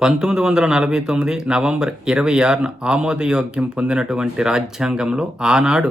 పంతొమ్మిది వందల నలభై తొమ్మిది నవంబర్ ఇరవై ఆరున ఆమోదయోగ్యం పొందినటువంటి రాజ్యాంగంలో ఆనాడు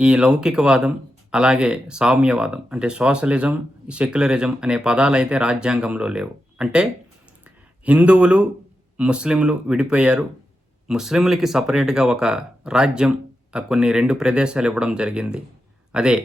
ఈ లౌకికవాదం అలాగే సామ్యవాదం అంటే సోషలిజం సెక్యులరిజం అనే పదాలు అయితే రాజ్యాంగంలో లేవు. అంటే హిందువులు ముస్లింలు విడిపోయారు. ముస్లింలకి సపరేట్గా ఒక రాజ్యం కొన్ని రెండు ప్రదేశాలు ఇవ్వడం జరిగింది. అదే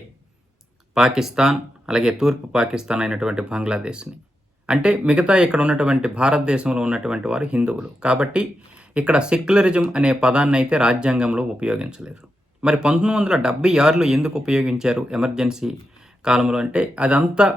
పాకిస్తాన్ అలాగే తూర్పు పాకిస్తాన్ అయినటువంటి బంగ్లాదేశ్ని. అంటే మిగతా ఇక్కడ ఉన్నటువంటి భారతదేశంలో ఉన్నటువంటి వారు హిందువులు. కాబట్టి ఇక్కడ సెక్యులరిజం అనే పదాన్ని అయితే రాజ్యాంగంలో ఉపయోగించలేదు. మరి పంతొమ్మిది వందల డెబ్బై ఆరులో ఎందుకు ఉపయోగించారు ఎమర్జెన్సీ కాలంలో అంటే అదంతా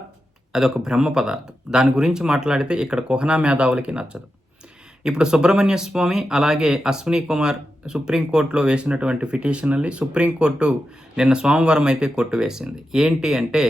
అదొక బ్రహ్మ పదార్థం. దాని గురించి మాట్లాడితే ఇక్కడ కుహనా మేధావులకి నచ్చదు. ఇప్పుడు సుబ్రహ్మణ్య స్వామి అలాగే అశ్విని కుమార్ సుప్రీంకోర్టులో వేసినటువంటి పిటిషన్లని సుప్రీంకోర్టు నిన్న సోమవారం అయితే కొట్టు వేసింది. ఏంటి అంటే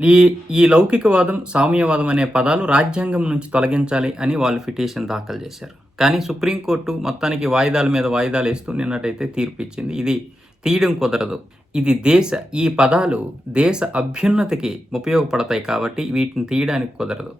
ఈ ఈ లౌకికవాదం సామ్యవాదం అనే పదాలు రాజ్యాంగం నుంచి తొలగించాలి అని వాళ్ళు పిటిషన్ దాఖలు చేశారు. కానీ సుప్రీంకోర్టు మొత్తానికి వాయిదాల మీద వాయిదాలు వేస్తూ నిన్నటైతే తీర్పు ఇచ్చింది. ఇది తీయడం కుదరదు. ఇది దేశ ఈ పదాలు దేశ అభ్యున్నతికి ఉపయోగపడతాయి కాబట్టి వీటిని తీయడానికి కుదరదు.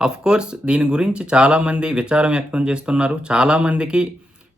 అఫ్ కోర్స్ దీని గురించి చాలామంది విచారం వ్యక్తం చేస్తున్నారు. చాలామందికి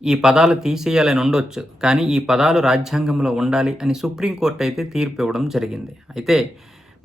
ఈ పదాలు తీసేయాలని ఉండొచ్చు. కానీ ఈ పదాలు రాజ్యాంగంలో ఉండాలి అని సుప్రీంకోర్టు అయితే తీర్పు ఇవ్వడం జరిగింది. అయితే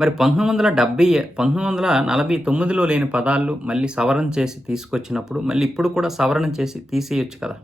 మరి పంతొమ్మిది వందల డెబ్బై పంతొమ్మిది వందల నలభై తొమ్మిదిలో లేని పదాలు మళ్ళీ సవరణ చేసి తీసుకొచ్చినప్పుడు మళ్ళీ ఇప్పుడు కూడా సవరణ చేసి తీసేయొచ్చు కదా.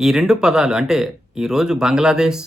ఈ రెండు పదాలు అంటే ఈరోజు బంగ్లాదేశ్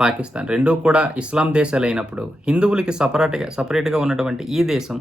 పాకిస్తాన్ రెండూ కూడా ఇస్లాం దేశాలు అయినప్పుడు హిందువులకి సపరేట్గా సపరేట్గా ఉన్నటువంటి ఈ దేశం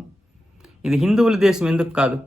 ఇది హిందువుల దేశం ఎందుకు కాదు?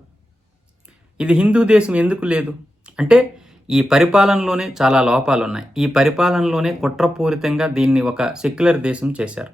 ఇది హిందూ దేశం ఎందుకు లేదు? అంటే ఈ పరిపాలనలోనే చాలా లోపాలు ఉన్నాయి ఈ పరిపాలనలోనే కుట్రపూరితంగా దీన్ని ఒక సెక్యులర్ దేశం చేశారు.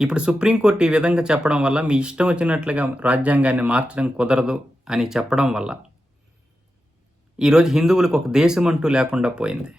ఇప్పుడు సుప్రీంకోర్టు ఈ విధంగా చెప్పడం వల్ల మీ ఇష్టం వచ్చినట్లుగా రాజ్యాంగాన్ని మార్చడం కుదరదు అని చెప్పడం వల్ల ఈరోజు హిందువులకు ఒక దేశం అంటూ లేకుండా పోయింది.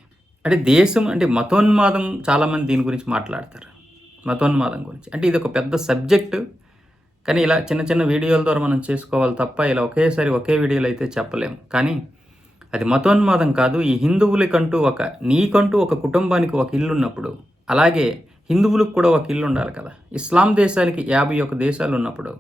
అంటే దేశం అంటే మతోన్మాదం చాలామంది దీని గురించి మాట్లాడతారు. మతోన్మాదం గురించి. అంటే ఇది ఒక పెద్ద సబ్జెక్టు. కానీ ఇలా చిన్న చిన్న వీడియోల ద్వారా మనం చేసుకోవాలి తప్ప ఇలా ఒకేసారి ఒకే వీడియోలో అయితే చెప్పలేము. కానీ అది మతోన్మాదం కాదు. ఈ హిందువులకంటూ ఒక నీకంటూ ఒక కుటుంబానికి ఒక ఇల్లు ఉన్నప్పుడు అలాగే హిందువులకు కూడా ఒక ఇల్లు ఉండాలి కదా. ఇస్లాం దేశాలకి యాభై ఒక దేశాలు ఉన్నప్పుడు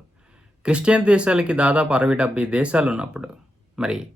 క్రిస్టియన్ దేశాలకి దాదాపు అరవై డెబ్బై దేశాలు ఉన్నప్పుడు మరి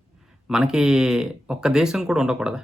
మనకి ఒక్క దేశం కూడా ఉండకూడదా?